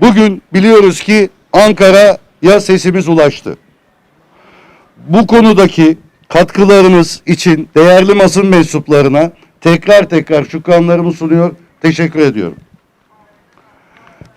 Bugün biliyoruz ki Ankara'ya sesimiz ulaştı. Bu konudaki katkılarınız için değerli basın mensuplarına tekrar tekrar şükranlarımı sunuyor, teşekkür ediyorum.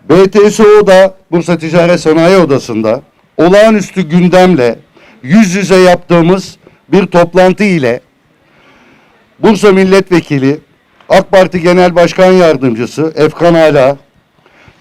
BTSO'da Bursa Ticaret Sanayi Odası'nda olağanüstü gündemle yüz yüze yaptığımız bir toplantı ile Bursa Milletvekili, AK Parti Genel Başkan Yardımcısı Efkan Ala,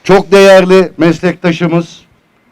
çok değerli meslektaşımız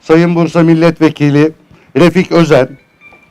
Sayın Bursa Milletvekili Refik Özen,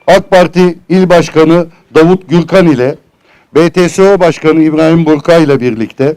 AK Parti İl Başkanı Davut Gürkan ile BTSO Başkanı İbrahim Burka ile birlikte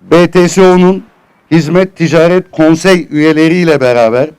BTSO'nun Hizmet Ticaret Konsey üyeleriyle beraber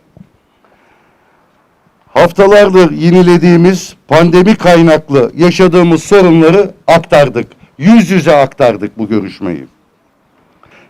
haftalardır yenilediğimiz pandemi kaynaklı yaşadığımız sorunları aktardık. Yüz yüze aktardık bu görüşmeyi.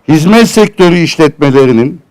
Hizmet sektörü işletmelerinin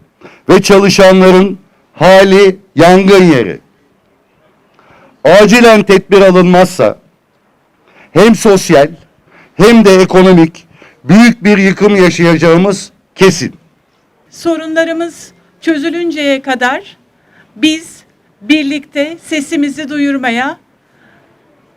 ve çalışanların hali yangın yeri. Acilen tedbir alınmazsa hem sosyal hem de ekonomik büyük bir yıkım yaşayacağımız kesin. sorunlarımız çözülünceye kadar biz birlikte sesimizi duyurmaya,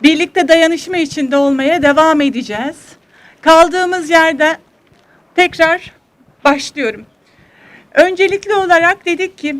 birlikte dayanışma içinde olmaya devam edeceğiz. Kaldığımız yerde tekrar başlıyorum. Öncelikli olarak dedik ki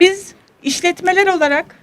biz işletmeler olarak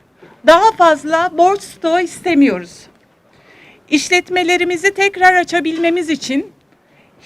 daha fazla borç stoğu istemiyoruz. İşletmelerimizi tekrar açabilmemiz için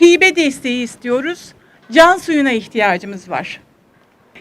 hibe desteği istiyoruz. Can suyuna ihtiyacımız var.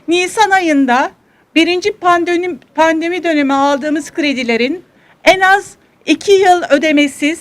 Nisan ayında birinci pandemi, pandemi dönemi aldığımız kredilerin en az iki yıl ödemesiz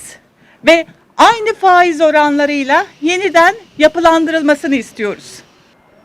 ve aynı faiz oranlarıyla yeniden yapılandırılmasını istiyoruz.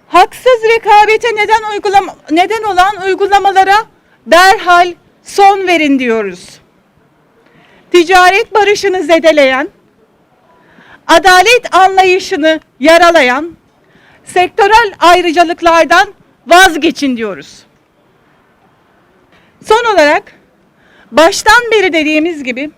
Haksız rekabete neden uygulama, neden olan uygulamalara derhal son verin diyoruz. Ticaret barışını zedeleyen, adalet anlayışını yaralayan sektörel ayrıcalıklardan vazgeçin diyoruz. Son olarak baştan beri dediğimiz gibi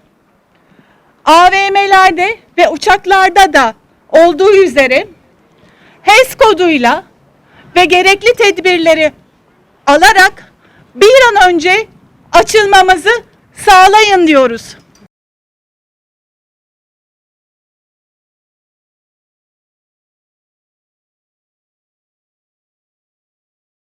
AVM'lerde ve uçaklarda da olduğu üzere HES koduyla ve gerekli tedbirleri alarak bir an önce açılmamızı sağlayın diyoruz.